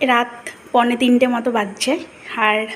রাত পৌনে তিনটে মতো বাজছে আর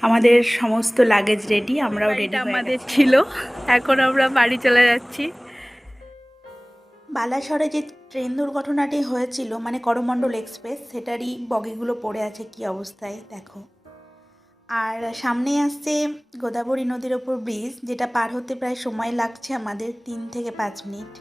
আমাদের সমস্ত লাগেজ রেডি আমরাও রেডি আমাদের ছিল। এখন আমরা বাড়ি চলে যাচ্ছি। বালাসরে যে ট্রেন দুর্ঘটনাটি হয়েছিল মানে করমণ্ডল এক্সপ্রেস সেটারই বগিগুলো পড়ে আছে কি অবস্থায় দেখো। আর সামনে আসছে গোদাবরী নদীর ওপর ব্রিজ যেটা পার হতে প্রায় সময় লাগছে আমাদের তিন থেকে পাঁচ মিনিট।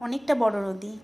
অনেকটা বড় নদী।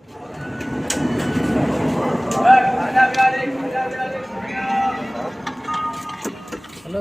এখন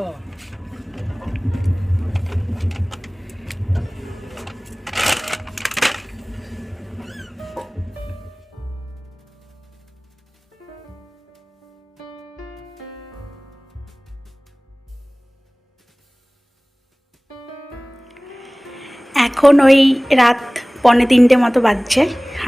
ওই রাত পনে তিনটে মতো বাজছে,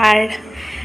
আর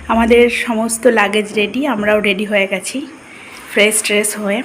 আমাদের সমস্ত লাগেজ রেডি আমরাও রেডি হয়ে গেছি ফ্রেশ ট্রেস হয়ে।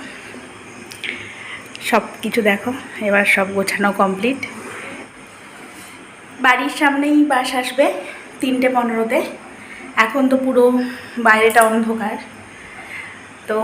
সব কিছু দেখো। এবার সব গোছানো কমপ্লিট বাড়ির সামনেই বাস আসবে তিনটে পনেরোতে। এখন তো পুরো বাইরেটা অন্ধকার। তো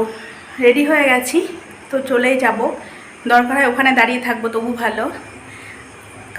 রেডি হয়ে গেছি। তো চলেই যাব। দরকার হয় ওখানে দাঁড়িয়ে থাকব, তবু ভালো।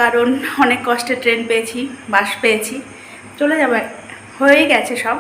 কারণ অনেক কষ্টে ট্রেন পেয়েছি, বাস পেয়েছি। চলে যাবে। হয়েই গেছে সব।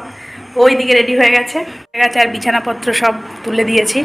ওই দিকে রেডি হয়ে গেছে। হয়ে গেছে আর বিছানাপত্র সব তুলে দিয়েছি।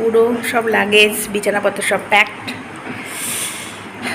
পুরো সব লাগেজ বিছানাপত্র সব প্যাকড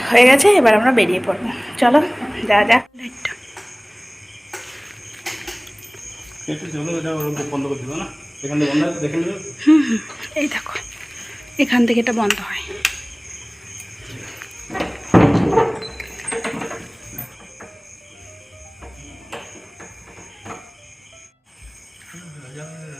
হয়ে গেছে এবার আমরা বেরিয়ে পড়ব। চলো যা যা। লাইটটা একটু চলো এটা ওরকম বন্ধ করে দিল না। এখান থেকে বন্ধ আছে, দেখে নেবে? হুম হুম এই দেখো এখান থেকে এটা বন্ধ হয়।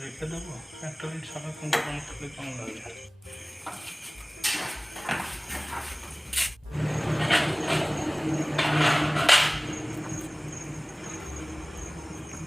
রেখে দেবো? একটা মিনিট ফোন করলে কেমন লাগে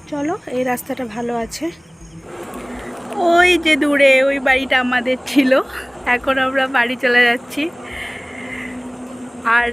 চলো, এই রাস্তাটা ভালো আছে। ওই যে দূরে, ওই বাড়িটা আমাদের ছিল। এখন আমরা বাড়ি চলে যাচ্ছি। আর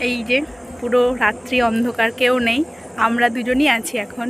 এই যে, পুরো রাত্রি অন্ধকার, কেউ নেই। আমরা দুজনই আছি এখন।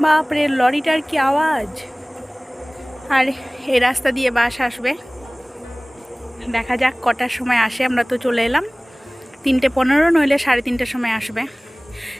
বাপরে, লরিটার কি আওয়াজ? আর এই রাস্তা দিয়ে বাস আসবে। দেখা যাক কটার সময় আসে, আমরা তো চলে এলাম। তিনটে পনেরো, নইলে সাড়ে তিনটের সময় আসবে।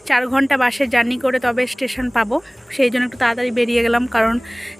চার ঘণ্টা বাসে জার্নি করে তবে স্টেশন পাবো। সেই জন্য একটু তাড়াতাড়ি বেরিয়ে গেলাম, কারণ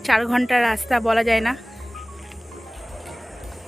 চার ঘণ্টার রাস্তা বলা যায় না।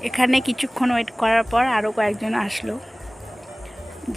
এখানে কিছুক্ষণ ওয়েট করার পর আরও কয়েকজন আসলো।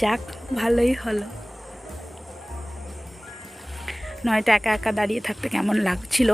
যাক, ভালোই হলো। নয়তো একা একা দাঁড়িয়ে থাকতে কেমন লাগছিল।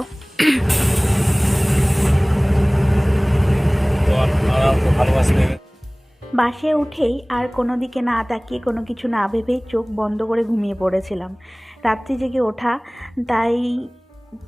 বাসে উঠেই আর কোনো দিকে না তাকিয়ে কোনো কিছু না ভেবেই চোখ বন্ধ করে ঘুমিয়ে পড়েছিলাম। রাত্রি জেগে ওঠা, তাই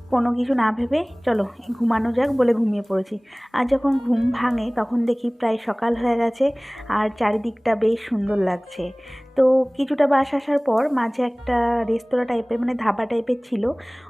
কোনো কিছু না ভেবে চলো ঘুমানো যাক বলে ঘুমিয়ে পড়েছি। আর যখন ঘুম ভাঙে তখন দেখি প্রায় সকাল হয়ে গেছে আর চারিদিকটা বেশ সুন্দর লাগছে। তো কিছুটা বাস আসার পর মাঝে একটা রেস্তোরাঁ টাইপের মানে ধাবা টাইপের ছিল,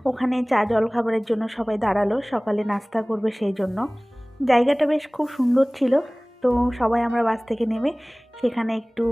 ওখানে চা জল খাবারের জন্য সবাই দাঁড়াল, সকালে নাস্তা করবে সেই জন্য। জায়গাটা বেশ খুব সুন্দর ছিল তো সবাই আমরা বাস থেকে নেমে সেখানে একটু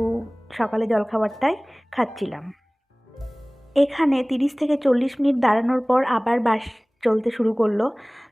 সকালে জলখাবারটাই খাচ্ছিলাম। এখানে তিরিশ থেকে চল্লিশ মিনিট দাঁড়ানোর পর আবার বাস চলতে শুরু করল।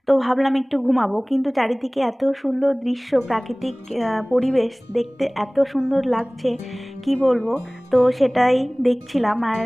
তো ভাবলাম একটু ঘুমাবো, কিন্তু চারিদিকে এত সুন্দর দৃশ্য, প্রাকৃতিক পরিবেশ দেখতে এত সুন্দর লাগছে, কি বলব? তো সেটাই দেখছিলাম আর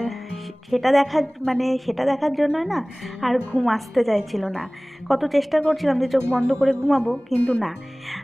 সেটা দেখার মানে সেটা দেখার জন্যই না, আর ঘুম আসতে চাইছিল না। কত চেষ্টা করছিলাম যে চোখ বন্ধ করে ঘুমাবো, কিন্তু না।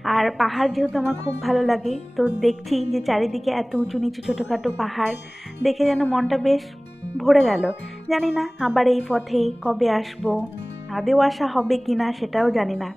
আর পাহাড় যেহেতু আমার খুব ভালো লাগে, তো দেখছি যে চারিদিকে এত উঁচু নিচু ছোটোখাটো পাহাড়, দেখে যেন মনটা বেশ ভরে গেল। জানি না আবার এই পথে কবে আসব আদেও আসা হবে কি না সেটাও জানি না।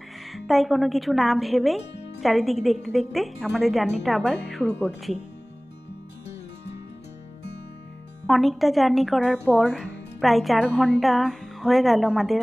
তাই কোনো কিছু না ভেবে চারিদিক দেখতে দেখতে আমাদের জার্নিটা আবার শুরু করছি। অনেকটা জার্নি করার পর প্রায় চার ঘণ্টা হয়ে গেল আমাদের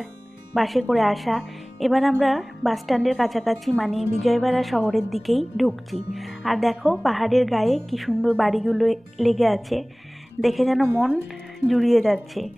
বাসে করে আসা। এবার আমরা বাস স্ট্যান্ডের কাছাকাছি মানে বিজয়বাড়া শহরের দিকেই ঢুকছি। আর দেখো পাহাড়ের গায়ে কি সুন্দর বাড়িগুলো লেগে আছে। দেখে যেন মন জুড়িয়ে যাচ্ছে।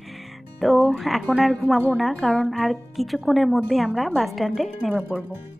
তো এখন আর ঘুমাবো না, কারণ আর কিছুক্ষণের মধ্যে আমরা বাস স্ট্যান্ডে নেমে পড়ব।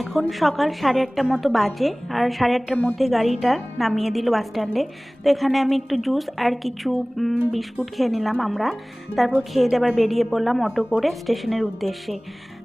এখন সকাল সাড়ে আটটা মতো বাজে আর সাড়ে আটটার মধ্যে গাড়িটা নামিয়ে দিল বাস স্ট্যান্ডে। তো এখানে আমি একটু জুস আর কিছু বিস্কুট খেয়ে নিলাম আমরা। তারপর খেয়ে আবার বেরিয়ে পড়লাম অটো করে স্টেশনের উদ্দেশ্যে।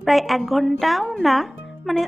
প্রায় এক ঘন্টাও না মানে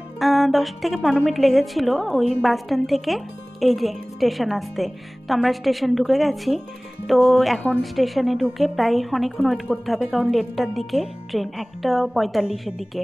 দশ থেকে পনেরো মিনিট লেগেছিল ওই বাস স্ট্যান্ড থেকে এই যে স্টেশন আসতে। তো আমরা স্টেশন ঢুকে গেছি। তো এখন স্টেশনে ঢুকে প্রায় অনেকক্ষণ ওয়েট করতে হবে কারণ দেড়টার দিকে ট্রেন, একটা পঁয়তাল্লিশের দিকে।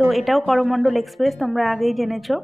তো এটাও করমণ্ডল এক্সপ্রেস তোমরা আগেই জেনেছো।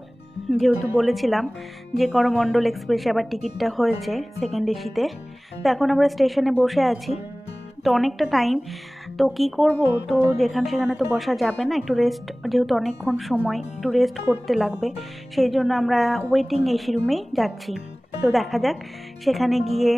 যেহেতু বলেছিলাম যে করমণ্ডল এক্সপ্রেসে আবার টিকিটটা হয়েছে সেকেন্ড এসিতে তো এখন আমরা স্টেশনে বসে আছি। তো অনেকটা টাইম তো কি করব? তো যেখানে সেখানে তো বসা যাবে না, একটু রেস্ট যেহেতু অনেকক্ষণ সময়, একটু রেস্ট করতে লাগবে। সেই জন্য আমরা ওয়েটিং এসি রুমেই যাচ্ছি। তো দেখা যাক সেখানে গিয়ে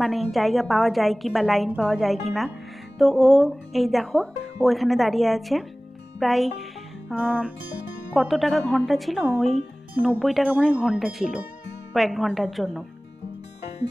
মানে জায়গা পাওয়া যায় কি বা লাইন পাওয়া যায় কি না। তো ও, এই দেখো, ও এখানে দাঁড়িয়ে আছে। প্রায় কত টাকা ঘণ্টা ছিল? ওই নব্বই টাকা মনে ঘণ্টা ছিল কয়েক ঘণ্টার জন্য।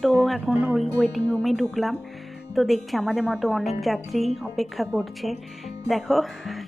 তো এখন ওই ওয়েটিং রুমে ঢুকলাম। তো দেখছি আমাদের মতো অনেক যাত্রী অপেক্ষা করছে। দেখো,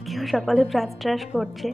কেউ সকালে ব্রাশ ট্রাশ করছে।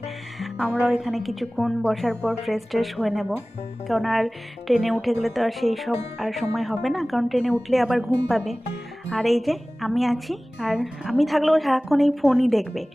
আমরাও এখানে কিছুক্ষণ বসার পর ফ্রেশ ট্রেশ হয়ে নেব। কারণ আর ট্রেনে উঠে গেলে তো আর সেই সব আর সময় হবে না। কারণ ট্রেনে উঠলে আবার ঘুম পাবে। আর এই যে, আমি আছি। আর আমি থাকলেও সারাক্ষণ এই ফোনই দেখবে।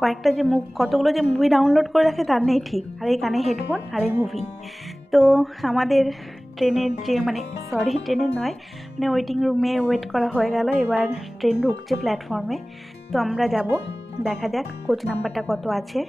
কয়েকটা যে মুভ, কতগুলো যে মুভি ডাউনলোড করে রাখে তার নেই ঠিক। আর এই কানে হেডফোন আর এই মুভি তো আমাদের ট্রেনের যে মানে সরি ট্রেনের নয় মানে ওয়েটিং রুমে ওয়েট করা হয়ে গেল। এবার ট্রেন ঢুকছে প্ল্যাটফর্মে তো আমরা যাব। দেখা যাক কোচ নাম্বারটা কত আছে।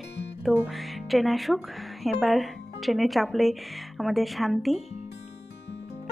তো ট্রেন আসুক। এবার ট্রেনে চাপলে আমাদের শান্তি।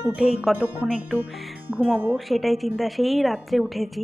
উঠেই কতক্ষণে একটু ঘুমাবো, সেটাই চিন্তা। সেই রাত্রে উঠেছি।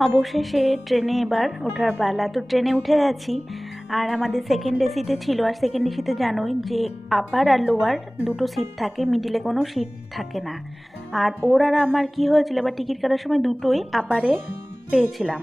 অবশেষে ট্রেনে এবার ওঠার পালা। তো ট্রেনে উঠে গেছি, আর আমাদের সেকেন্ড এসিতে ছিল, আর সেকেন্ড এসিতে জানোই যে আপার আর লোয়ার দুটো সিট থাকে মিডিলে কোনো সিট থাকে না। আর ওর আর আমার কি হয়েছিল, এবার টিকিট কাটার সময় দুটোই আপারে পেয়েছিলাম।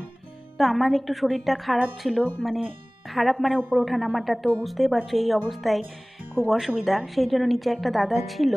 তো আমার একটু শরীরটা খারাপ ছিল মানে খারাপ মানে উপরে ওঠা নামাটা তো বুঝতেই পারছ, এই অবস্থায় খুব অসুবিধা। সেই জন্য নিচে একটা দাদা ছিল,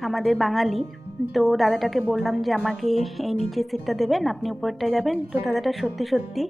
আমাদের বাঙালি তো দাদাটাকে বললাম যে, আমাকে এই নিচের সিটটা দেবেন, আপনি উপরেরটায় যাবেন। তো দাদাটা সত্যি সত্যি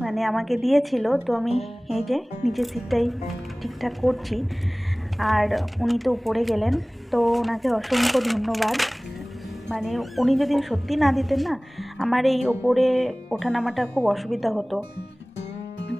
মানে আমাকে দিয়েছিল। তো আমি এই যে নিচের সিটটাই ঠিকঠাক করছি। আর উনি তো উপরে গেলেন, তো ওনাকে অসংখ্য ধন্যবাদ। মানে উনি যদি সত্যি না দিতেন না, আমার এই ওপরে ওঠানামাটা খুব অসুবিধা হতো।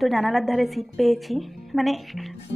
তো জানালার ধারে সিট পেয়েছি। মানে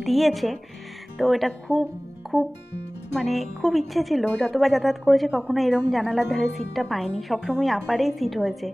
দিয়েছে। তো এটা খুব খুব মানে খুব ইচ্ছে ছিল, যতবার যাতায়াত করেছে কখনো এরকম জানালার ধারে সিটটা পাইনি। সবসময় আপারেই সিট হয়েছে।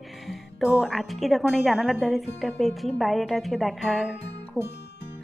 তো আজকে যখন এই জানালার ধারে সিটটা পেয়েছি, বাইরেটা আজকে দেখার খুব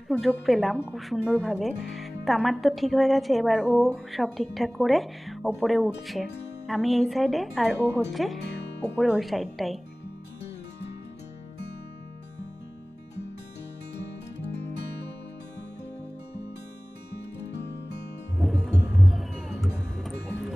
সুযোগ পেলাম, খুব সুন্দরভাবে। তো আমার তো ঠিক হয়ে গেছে, এবার ও সব ঠিকঠাক করে ওপরে উঠছে। আমি এই সাইডে আর ও হচ্ছে উপরে ওই সাইডটাই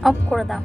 অফ করে দাও।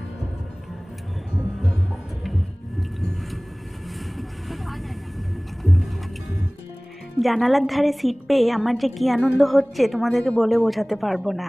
জানালার ধারে সিট পেয়ে আমার যে কী আনন্দ হচ্ছে, তোমাদেরকে বলে বোঝাতে পারব না।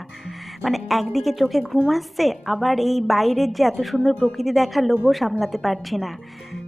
মানে একদিকে চোখে ঘুম আসছে, আবার এই বাইরের যে এত সুন্দর প্রকৃতি দেখার লোভও সামলাতে পারছি না।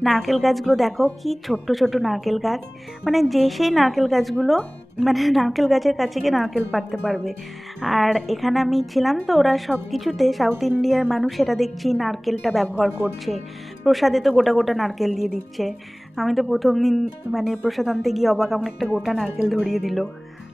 নারকেল গাছগুলো দেখো, কি ছোট্ট ছোট নারকেল গাছ। মানে যে সেই নারকেল গাছগুলো মানে নারকেল গাছের কাছে গিয়ে নারকেল পাড়তে পারবে। আর এখানে আমি ছিলাম তো, ওরা সব কিছুতে সাউথ ইন্ডিয়ার মানুষ সেটা দেখছি নারকেলটা ব্যবহার করছে। প্রসাদে তো গোটা গোটা নারকেল দিয়ে দিচ্ছে। আমি তো প্রথম দিন মানে প্রসাদ আনতে গিয়ে অবাক আমার একটা গোটা নারকেল ধরিয়ে দিল।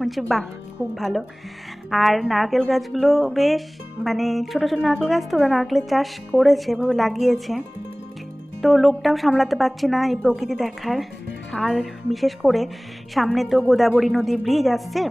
বলছি, বাহ, খুব ভালো। আর নারকেল গাছগুলো বেশ মানে ছোটো ছোটো নারকেল গাছ তো, ওরা নারকেলের চাষ করেছে, এভাবে লাগিয়েছে। তো লোকটাও সামলাতে পারছি না এই প্রকৃতি দেখার। আর বিশেষ করে সামনে তো গোদাবরী নদী ব্রিজ আসছে,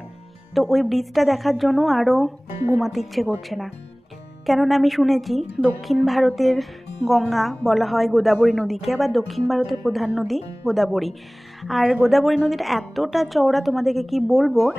তো ওই ব্রিজটা দেখার জন্য আরও ঘুমাতে ইচ্ছে করছে না। কেননা আমি শুনেছি দক্ষিণ ভারতের গঙ্গা বলা হয় গোদাবরী নদীকে, আবার দক্ষিণ ভারতের প্রধান নদী গোদাবরী। আর গোদাবরী নদীটা এতটা চওড়া তোমাদেরকে কি বলব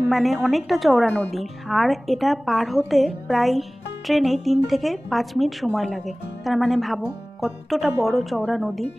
মানে অনেকটা চওড়া নদী। আর এটা পার হতে প্রায় ট্রেনে তিন থেকে পাঁচ মিনিট সময় লাগে। তার মানে ভাবো, কতটা বড় চওড়া নদী।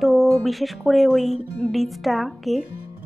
তো বিশেষ করে ওই ব্রিজটাকে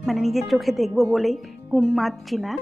মানে নিজের চোখে দেখব বলেই ঘুমাচ্ছি না।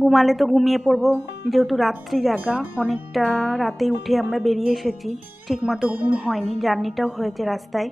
ঘুমালে তো ঘুমিয়ে পড়ব। যেহেতু রাত্রি জাগা, অনেকটা রাতে উঠে আমরা বেরিয়ে এসেছি। ঠিকমতো ঘুম হয়নি, জার্নিটাও হয়েছে রাস্তায়।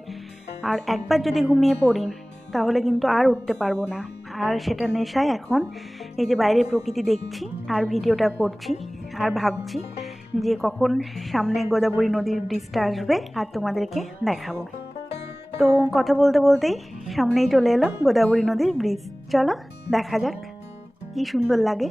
আর একবার যদি ঘুমিয়ে পড়ি, তাহলে কিন্তু আর উঠতে পারব না। আর সেটা নেশায় এখন এই যে বাইরে প্রকৃতি দেখছি আর ভিডিওটা করছি আর ভাবছি যে কখন সামনে গোদাবরী নদীর ব্রিজটা আসবে আর তোমাদেরকে দেখাবো। তো কথা বলতে বলতেই সামনেই চলে এলো গোদাবরী নদীর ব্রিজ। চলো, দেখা যাক। কি সুন্দর লাগে।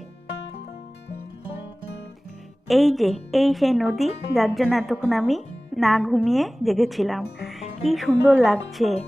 এই যে, এই সেই নদী, যার জন্য এতক্ষণ আমি না ঘুমিয়ে জেগেছিলাম। কি সুন্দর লাগছে।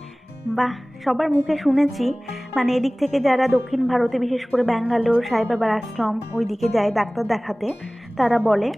বাহ, সবার মুখে শুনেছি। মানে এদিক থেকে যারা দক্ষিণ ভারতে, বিশেষ করে ব্যাঙ্গালোর, সাইবাবার আশ্রম ওই দিকে যায় ডাক্তার দেখাতে, তারা বলে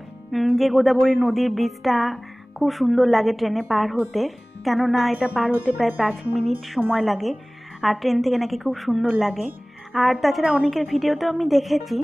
যে গোদাবরী নদীর ব্রিজটা খুব সুন্দর লাগে ট্রেনে পার হতে। কেননা এটা পার হতে প্রায় পাঁচ মিনিট সময় লাগে, আর ট্রেন থেকে নাকি খুব সুন্দর লাগে। আর তাছাড়া অনেকের ভিডিওতেও আমি দেখেছি।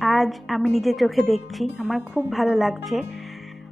আজ আমি নিজের চোখে দেখছি। আমার খুব ভালো লাগছে।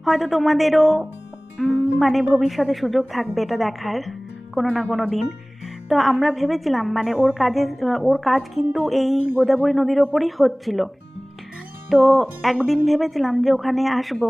হয়তো তোমাদেরও মানে ভবিষ্যতে সুযোগ থাকবে এটা দেখার কোনো না কোনো দিন। তো আমরা ভেবেছিলাম মানে ওর কাজে, ওর কাজ কিন্তু এই গোদাবরী নদীর ওপরই হচ্ছিল। তো একদিন ভেবেছিলাম যে ওখানে আসব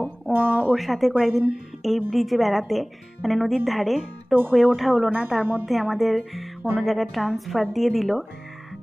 ওর সাথে করে একদিন এই ব্রিজে বেড়াতে মানে নদীর ধারে। তো হয়ে ওঠা হলো না, তার মধ্যে আমাদের অন্য জায়গায় ট্রান্সফার দিয়ে দিল।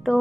তো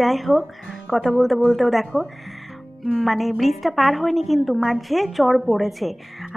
যাই হোক, কথা বলতে বলতেও দেখো মানে ব্রিজটা পার হয়নি কিন্তু মাঝে চর পড়েছে।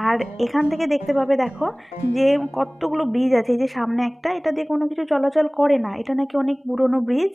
আর এখান থেকে দেখতে পাবে দেখো যে কতগুলো ব্রিজ আছে যে সামনে একটা, এটা দিয়ে কোনো কিছু চলাচল করে না, এটা নাকি অনেক পুরনো ব্রিজ।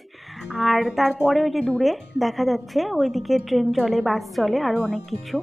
আর তারপরে ওই যে দূরে দেখা যাচ্ছে, ওইদিকে ট্রেন চলে, বাস চলে আরও অনেক কিছু।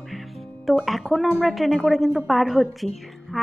তো এখনও আমরা ট্রেনে করে কিন্তু পার হচ্ছি।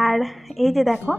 আর এই যে দেখো,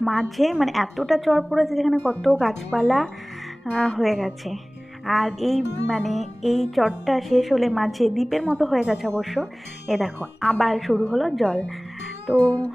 মাঝে মানে এতটা চর পড়েছে যেখানে কত গাছপালা হয়ে গেছে। আর এই মানে এই চটটা শেষ হলে মাঝে দ্বীপের মতো হয়ে গেছে অবশ্য, এ দেখো, আবার শুরু হলো জল। তো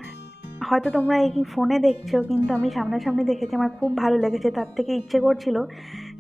হয়তো তোমরা এই ফোনে দেখছ, কিন্তু আমি সামনাসামনি দেখেছি, আমার খুব ভালো লেগেছে। তার থেকে ইচ্ছে করছিল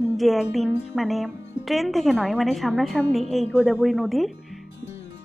যে একদিন মানে ট্রেন থেকে নয় মানে সামনাসামনি এই গোদাবরী নদীর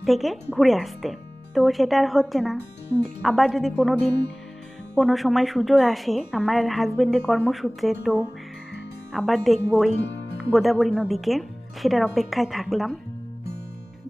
থেকে ঘুরে আসতে। তো সেটা আর হচ্ছে না। আবার যদি কোনো দিন কোনো সময় সুযোগ আসে, আমার হাজবেন্ডের কর্মসূত্রে, তো আবার দেখব এই গোদাবরী নদীকে, সেটার অপেক্ষায় থাকলাম।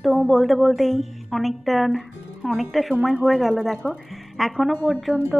তো বলতে বলতেই অনেকটা অনেকটা সময় হয়ে গেল, দেখো। এখনও পর্যন্ত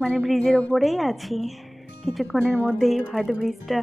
মানে ব্রিজের ওপরেই আছি। কিছুক্ষণের মধ্যেই হয়তো ব্রিজটা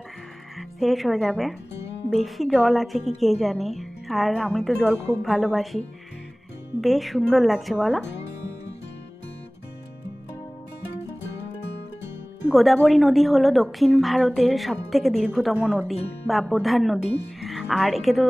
শেষ হয়ে যাবে। বেশি জল আছে কি কে জানে? আর আমি তো জল খুব ভালোবাসি। বেশ সুন্দর লাগছে, বলো। গোদাবরী নদী হলো দক্ষিণ ভারতের সবথেকে দীর্ঘতম নদী বা প্রধান নদী। আর একে তো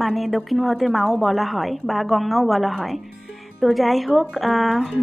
মানে দক্ষিণ ভারতের মাও বলা হয় বা গঙ্গাও বলা হয়। তো যাই হোক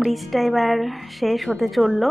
ব্রিজটা এবার শেষ হতে চলল।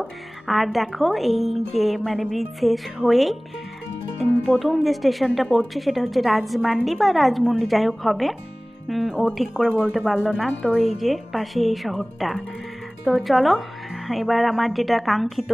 আর দেখো, এই যে মানে ব্রিজ শেষ হয়েই প্রথম যে স্টেশনটা পড়ছে সেটা হচ্ছে রাজমান্ডি বা রাজমুন্ডি, যাই হোক হবে। ও ঠিক করে বলতে পারল না। তো এই যে পাশে এই শহরটা। তো চলো, এবার আমার যেটা কাঙ্ক্ষিত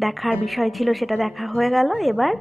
দেখার বিষয় ছিল সেটা দেখা হয়ে গেল। এবার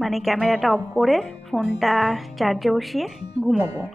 মানে ক্যামেরাটা অফ করে ফোনটা চার্জে বসিয়ে ঘুমোবো।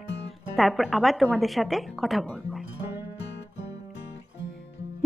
তারপর আবার তোমাদের সাথে কথা বলব।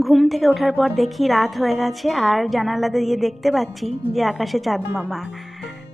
ঘুম থেকে ওঠার পর দেখি রাত হয়ে গেছে আর জানালাতে দিয়ে দেখতে পাচ্ছি যে আকাশে চাঁদ মামা।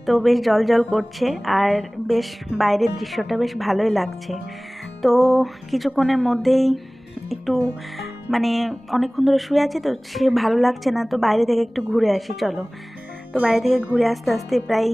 তো বেশ জল জল করছে আর বেশ বাইরের দৃশ্যটা বেশ ভালোই লাগছে। তো কিছুক্ষণের মধ্যেই একটু মানে অনেকক্ষণ ধরে শুয়ে আছি তো সে ভালো লাগছে না, তো বাইরে থেকে একটু ঘুরে আসি, চলো। তো বাইরে থেকে ঘুরে আসতে আসতে প্রায়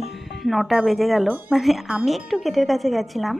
নটা বেজে গেল। মানে আমি একটু গেটের কাছে গেছিলাম,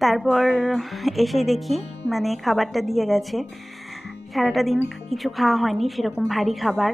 তারপর এসেই দেখি মানে খাবারটা দিয়ে গেছে। সারাটা দিন কিছু খাওয়া হয়নি, সেরকম ভারী খাবার।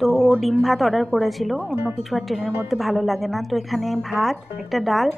তো ও ডিম ভাত অর্ডার করেছিল, অন্য কিছু আর ট্রেনের মধ্যে ভালো লাগে না। তো এখানে ভাত, একটা ডাল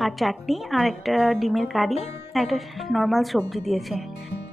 আর চাটনি আর একটা ডিমের কারি, আর একটা নর্মাল সবজি দিয়েছে।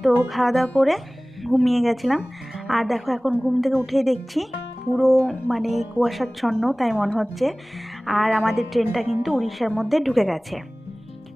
তো খাওয়া দাওয়া করে ঘুমিয়ে গেছিলাম। আর দেখো এখন ঘুম থেকে উঠেই দেখছি পুরো মানে কুয়াশাচ্ছন্ন, তাই মনে হচ্ছে। আর আমাদের ট্রেনটা কিন্তু উড়িষ্যার মধ্যে ঢুকে গেছে।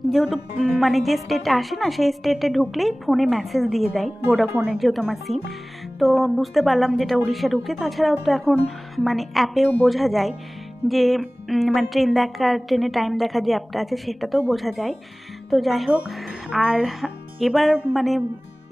যেহেতু মানে যে স্টেটে আসে না, সেই স্টেটে ঢুকলেই ফোনে মেসেজ দিয়ে দেয় ভোডাফোনের যেহেতু আমার সিম তো বুঝতে পারলাম যেটা উড়িষ্যা ঢুকছে। তাছাড়াও তো এখন মানে অ্যাপেও বোঝা যায় যে মানে ট্রেন দেখা ট্রেনে টাইম দেখা যে অ্যাপটা আছে, সেটাতেও বোঝা যায়। তো যাই হোক, আর এবার মানে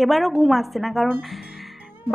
এবারও ঘুম আসছে না, কারণ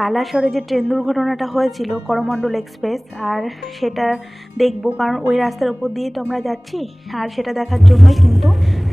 বালাসরে যে ট্রেন দুর্ঘটনাটা হয়েছিল করমণ্ডল এক্সপ্রেস, আর সেটা দেখব, কারণ ওই রাস্তার ওপর দিয়েই তো আমরা যাচ্ছি, আর সেটা দেখার জন্যই কিন্তু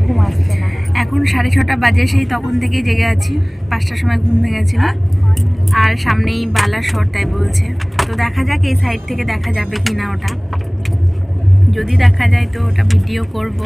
ঘুম আসছে না। এখন সাড়ে ছটা বাজে, সেই তখন থেকেই জেগে আছি, পাঁচটার সময় ঘুম ভেঙেছিল, আর সামনেই বালাসর তাই বলছে। তো দেখা যাক এই সাইড থেকে দেখা যাবে কি না ওটা। যদি দেখা যায় তো ওটা ভিডিও করব।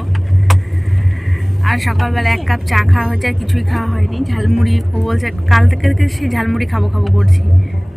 আর সকালবেলা এক কাপ চা খাওয়া হয়েছে আর কিছুই খাওয়া হয়নি। ঝালমুড়ি ও বলছে কাল থেকে থেকে সেই ঝালমুড়ি খাব খাব করছি।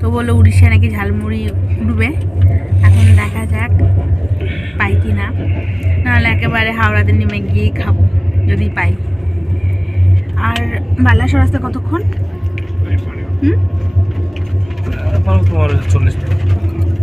তো বলল উড়িষ্যায় নাকি ঝালমুড়ি উঠবে এখন দেখা যাক পাই কি না। নাহলে একেবারে হাওড়াতে নেমে গিয়েই খাব যদি পাই। আর বালাসোর রাস্তা কতক্ষণ?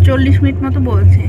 চল্লিশ মিনিট মতো বলছে।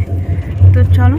তো চলো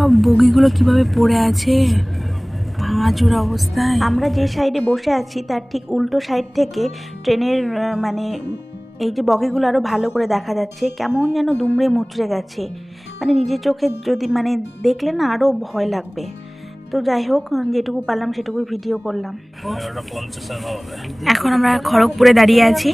সব বগিগুলো কীভাবে পড়ে আছে? ভাঙাচুর অবস্থায়। আমরা যে সাইডে বসে আছি, তার ঠিক উল্টো সাইড থেকে ট্রেনের মানে এই যে বগিগুলো আরও ভালো করে দেখা যাচ্ছে, কেমন যেন দুমড়ে মুচড়ে গেছে। মানে নিজের চোখে যদি মানে দেখলে না আরও ভয় লাগবে। তো যাই হোক যেটুকু পারলাম সেটুকুই ভিডিও করলাম। এখন আমরা খড়গপুরে দাঁড়িয়ে আছি।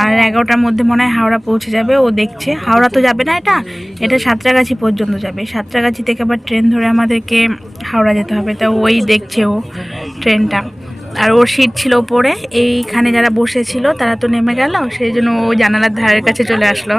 আর এগারোটার মধ্যে মনে হয় হাওড়া পৌঁছে যাবে ও দেখছে। হাওড়া তো যাবে না এটা? এটা সাঁতরাগাছি পর্যন্ত যাবে। সাঁতরাগাছি থেকে আবার ট্রেন ধরে আমাদেরকে হাওড়া যেতে হবে। তা ওই দেখছে ও ট্রেনটা। আর ওর সিট ছিল ওপরে। এইখানে যারা বসেছিল তারা তো নেমে গেল। সেই জন্য ও জানালার ধারের কাছে চলে আসলো।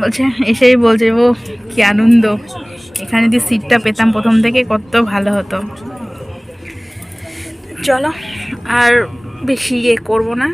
বলছে এসেই বলছে ও কি আনন্দ। এখানে যদি সিটটা পেতাম প্রথম থেকে কত ভালো হতো। চলো আর বেশি ইয়ে করব না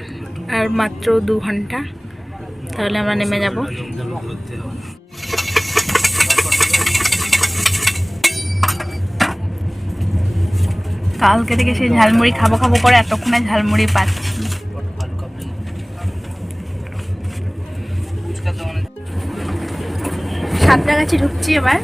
আর মাত্র দু ঘণ্টা তাহলে আমরা নেমে যাব। কালকে থেকে সেই ঝালমুড়ি খাব খাব করে এতক্ষণে ঝালমুড়ি পাচ্ছি। সাঁতরাগাছি ঢুকছি এবার।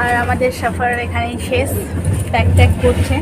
আর আমাদের সফর এখানেই শেষ। ট্যাক ট্যাক করছে।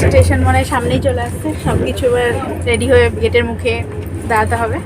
স্টেশন মনে সামনেই চলে আসছে। সব কিছু রেডি হয়ে গেটের মুখে দাঁড়াতে হবে।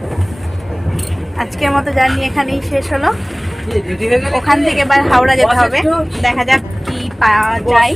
আজকের মতো জার্নি এখানেই শেষ হলো। ওখান থেকে এবার হাওড়া যেতে হবে। দেখা যাক কি পাওয়া যায়।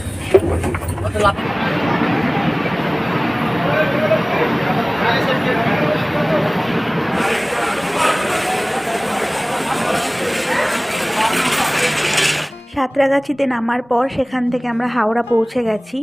সাঁতরাগাছিতে নামার পর সেখান থেকে আমরা হাওড়া পৌঁছে গেছি।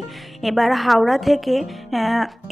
এবার হাওড়া থেকে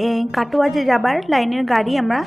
এই কাটোয়াজে যাবার লাইনের গাড়ি আমরা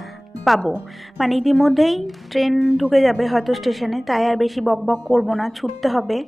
পাবো। মানে ইতিমধ্যেই ট্রেন ঢুকে যাবে হয়তো স্টেশনে, তাই আর বেশি বক বক করব না, ছুটতে হবে।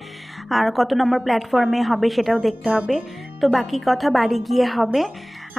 আর কত নম্বর প্ল্যাটফর্মে হবে সেটাও দেখতে হবে। তো বাকি কথা বাড়ি গিয়ে হবে।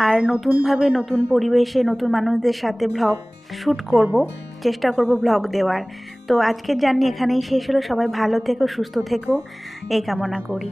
আর নতুনভাবে নতুন পরিবেশে, নতুন মানুষদের সাথে ব্লগ শ্যুট করব, চেষ্টা করব ব্লগ দেওয়ার। তো আজকের জার্নি এখানেই শেষ হলো। সবাই ভালো থেকো, সুস্থ থেকো। এই কামনা করি।